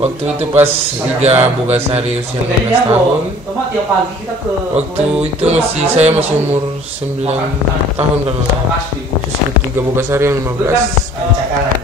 Waktu itu pas Liga Bogasari usia 16 tahun. Waktu itu masih saya masih umur 9 tahun kalau salah. Terus ke Liga Bogasari yang 15.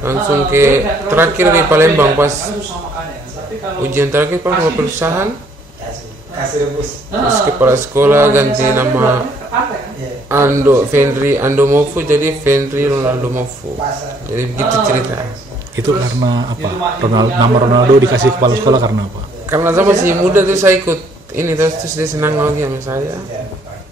Langsung ke terakhir di Palembang pas ujian terakhir pas mau perusahaan. Terus kepala sekolah ganti nama Ando Fenri Ando Mofu jadi Fenri Ronaldo Mofu. Jadi begitu cerita. Itu karena apa? Ronaldo, nama Ronaldo dikasih kepala sekolah karena apa? Karena saya masih muda tuh saya ikut ini terus terus dia senang lagi sama saya.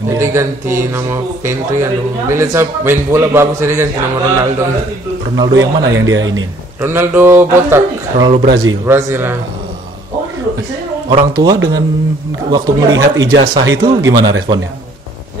Jadi ganti nama Fenri Ando. Dia lihat saya main bola bagus jadi ganti nama Ronaldo. Ronaldo yang mana yang dia ini? Ronaldo botak Ronaldo Brazil. Brazil lah. Orang tua dengan waktu melihat ijazah itu gimana responnya?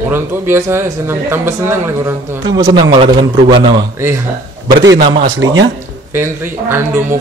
Orang tua biasa aja senang tambah senang lagi orang tua. Tambah senang malah dengan perubahan nama. Iya. Berarti nama aslinya Fenri mau